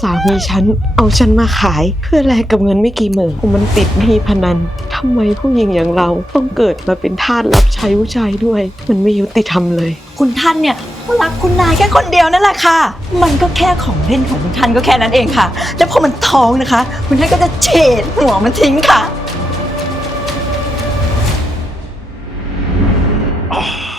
สามีฉันเอาฉันมาขายเพื่อแลกกับเงินไม่กี่หมื่นมันติดหนี้พนันทำไมผู้หญิงอย่างเราต้องเกิดมาเป็นทาสรับใช้ผู้ชายด้วย มันไม่ยุติธรรมเลย คุณท่านเนี่ยก็รักคุณนายแค่คนเดียวนั่นแหละค่ะ มันก็แค่ของเล่นของคุณท่านก็แค่นั้นเองค่ะ แล้วพอมันท้องนะคะ คุณท่านก็จะเฉดหัวมันทิ้งค่ะ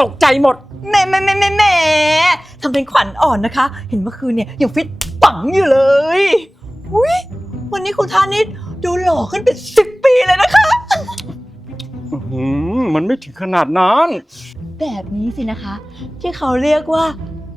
ตกใจหมด แหม่แหม่แหม่แหม่แหม่ทำเป็นขวัญอ่อนนะคะ เห็นเมื่อคืนเนี่ยยังฟิตปังอยู่เลยอุ้ยวันนี้คุณท่านนี่ดูหล่อขึ้นเป็นสิบปีเลยนะคะ อื้อหือมันไม่ถึงขนาดนั้น แบบนี้สินะคะ ที่เขาเรียกว่า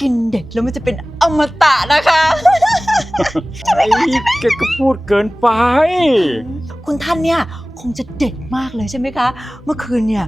กินเด็กแล้วมันจะเป็นอมตะนะคะ ไอ้แกก็พูดเกินไป คุณท่านเนี่ยคงจะเด็กมากเลยใช่ไหมคะ เมื่อคืนเนี่ย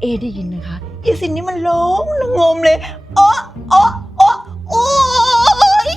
เอได้ยินนะคะ อีสินนี้มันร้องระงมเลยโอ๊ะโอ๊ะโอ๊ะโอ๊ย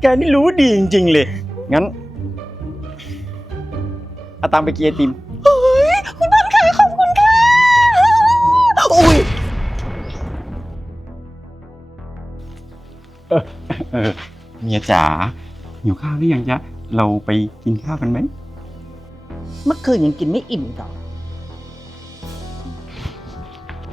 แกนี่รู้ดีจริง ๆ เลย งั้นเอาตังค์ไปกินไอติม เฮ้ยคุณท่านค่ะขอบคุณค่ะโอ้ยเออเมียจ๋าหิวข้าวหรือยังจ๊ะ เราไปกินข้าวกันไหม เมื่อคืนยังกินไม่อิ่มหรอก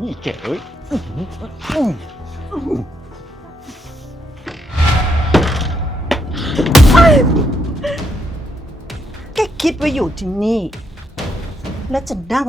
นี่แกเอ้ยแกคิดว่าอยู่ที่นี่ แล้วจะนั่ง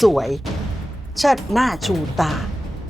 สวยๆเชิดหน้าชูตา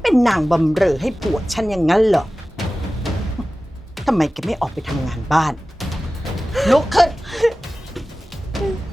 เป็นนางบำเรอให้ผัวฉันอย่างนั้นเหรอทำไมแกไม่ออกไปทำงานบ้าน ลุกขึ้น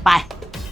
ไป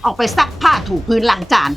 ออกไปซักผ้าถูพื้นล้างจาน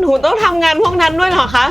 หนูต้องทำงานพวกนั้นด้วยเหรอคะ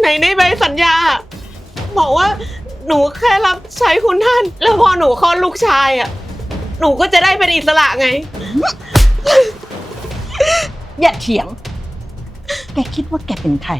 ไหนในใบสัญญา บอกว่าหนูแค่รับใช้คุณท่าน แล้วพอหนูคลอดลูกชายอะ หนูก็จะได้เป็นอิสระไง อย่าเถียง แกคิดว่าแกเป็นใคร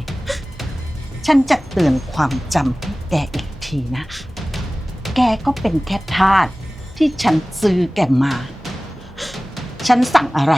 ฉันจะเตือนความจำให้แกอีกทีนะ แกก็เป็นแค่ทาสที่ฉันซื้อแกมา ฉันสั่งอะไร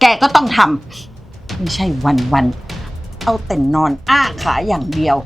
แกก็ต้องทำ ไม่ใช่วันวันๆเอาแต่นอนอ้าขาอย่างเดียว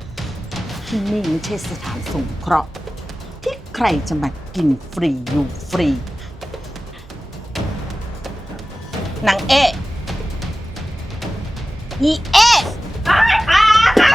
ที่นี่ไม่ใช่สถานสงเคราะห์ ที่ใครจะมากินฟรีอยู่ฟรีนางเอ๊ะอีเอ๊ะ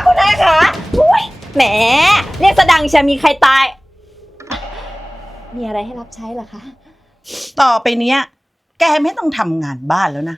คุณนายคะอุ้ยแหม เรียกสะดังเชียมีใครตาย มีอะไรให้รับใช้เหรอคะ ต่อไปเนี้ย แกไม่ต้องทำงานบ้านแล้วนะ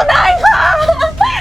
คุณนายคะ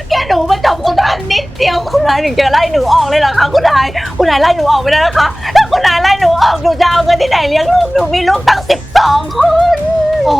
แกหนูมาจบคุณนายนิดเดียวคุณนายถึงจะไล่หนูออกเลยเหรอคะคุณนายคุณนายไล่หนูออกไม่ได้นะคะ ถ้าคุณนายไล่หนูออกหนูจะเอาเงินที่ไหนเลี้ยงลูกหนูมีลูกตั้งสิบสองคนโอ้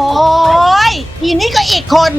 ยอีนี่ก็อีกคน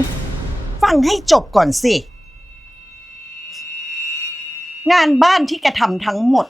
ฟังให้จบก่อนสิ งานบ้านที่แกทำทั้งหมด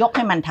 ยกให้มันท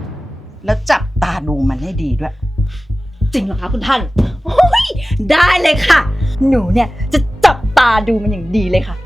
ำแล้วจับตาดูมันให้ดีด้วย จริงเหรอคะคุณท่านโอ้ยได้เลยค่ะ หนูเนี่ยจะจับตาดูมันอย่างดีเลยค่ะ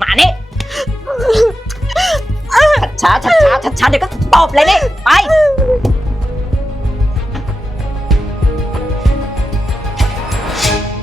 มาเนี่ช้าช้าช้าช้าช้าเดี๋ยวก็ตบเลยนี่ไป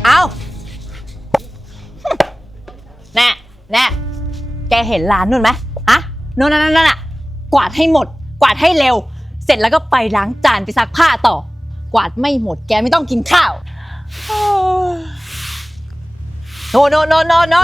เอาแน่แน่แกเห็นร้านนู่นไหมฮะนู่นนั่นนั่นน่ะกวาดให้หมด กวาดให้เร็ว เสร็จแล้วก็ไปล้างจานไปซักผ้าต่อ กวาดไม่หมดแกไม่ต้องกินข้าว โนนโนนโนนโนนโน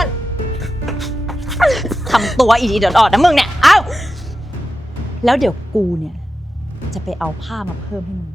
ทำตัวอีดีเดือดอดนะมึงเนี่ย เอ้า แล้วเดี๋ยวกูเนี่ย จะไปเอาผ้ามาเพิ่มให้มึง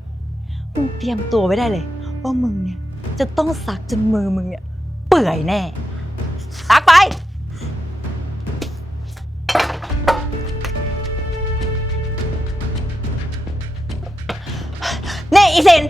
มึงเตรียมตัวไว้ได้เลย ว่ามึงเนี่ยจะต้องซักจนมือมึงเนี่ย เปื่อยแน่ ซักไป เนี่ยอีเซน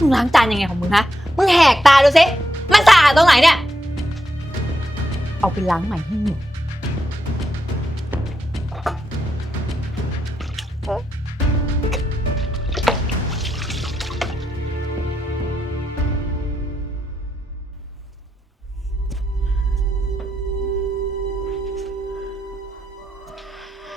มึงล้างจานยังไงของมึงฮะ มึงแหกตาดูสิ มันสะอาดตรงไหนเนี่ย เอาไปล้างใหม่ให้หนู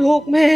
ลูกแม่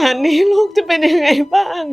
ป่านนี้ลูกจะเป็นยังไงบ้าง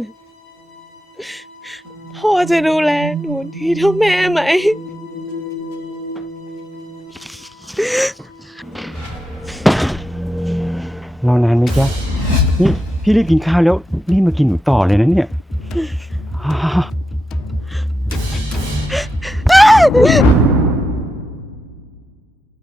พ่อจะดูแลหนูดีเท่าแม่ไหม เรอนานไหมจ๊ะนี่พี่รีบกินข้าวแล้วรีบมากินหนูต่อเลยนะเนี่ย